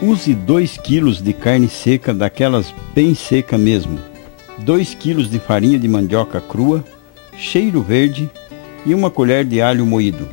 Use 2 kg de carne seca, daquelas bem seca mesmo, 2 kg de farinha de mandioca crua, cheiro verde e uma colher de alho moído.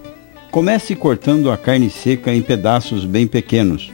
Comece cortando a carne seca em pedaços bem pequenos.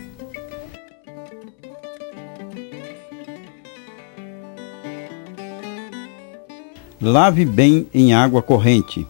Lave bem em água corrente.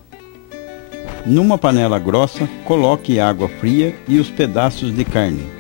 Numa panela grossa, coloque água fria e os pedaços de carne.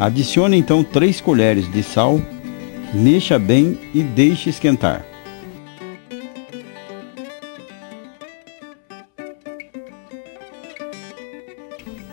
Adicione então 3 colheres de sal, mexa bem e deixe esquentar.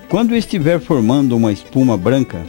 Quando estiver formando uma espuma branca,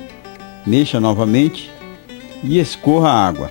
mexa novamente e escorra a água.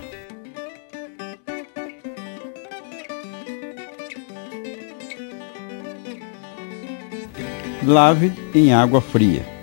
lave em água fria.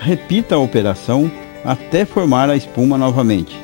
Repita a operação até formar a espuma novamente.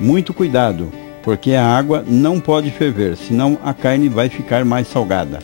Muito cuidado, porque a água não pode ferver, senão a carne vai ficar mais salgada.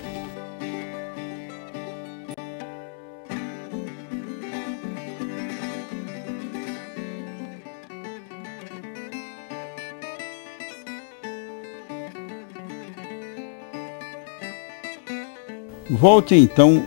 Volte então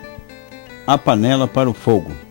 a panela para o fogo.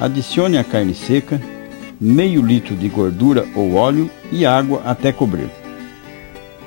Adicione a carne seca, meio litro de gordura ou óleo e água até cobrir.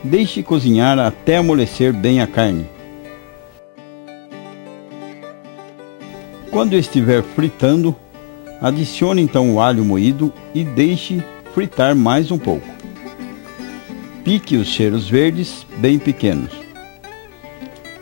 Deixe cozinhar até amolecer bem a carne. Quando estiver fritando, adicione então o alho moído e deixe fritar mais um pouco. Pique os cheiros verdes bem pequenos.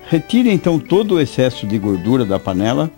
Retire então todo o excesso de gordura da panela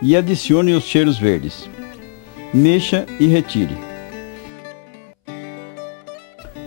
e adicione os cheiros verdes. Mexa e retire.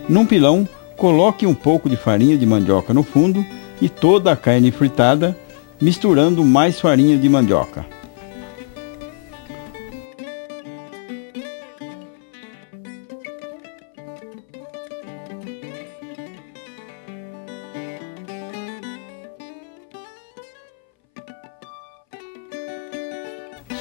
Num pilão, coloque um pouco de farinha de mandioca no fundo e toda a carne fritada, misturando mais farinha de mandioca.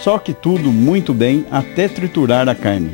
Soque tudo muito bem até triturar a carne.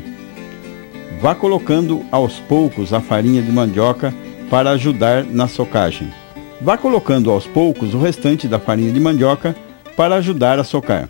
Vá colocando aos poucos a farinha de mandioca para ajudar na socagem. Vá colocando aos poucos o restante da farinha de mandioca para ajudar a socar.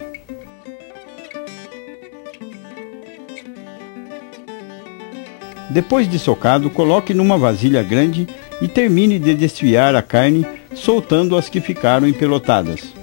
Depois de socado, coloque numa vasilha grande e termine de desfiar a carne, soltando as que ficaram empelotadas.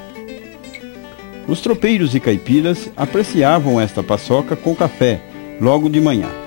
Os tropeiros e caipiras apreciavam esta paçoca com café logo de manhã.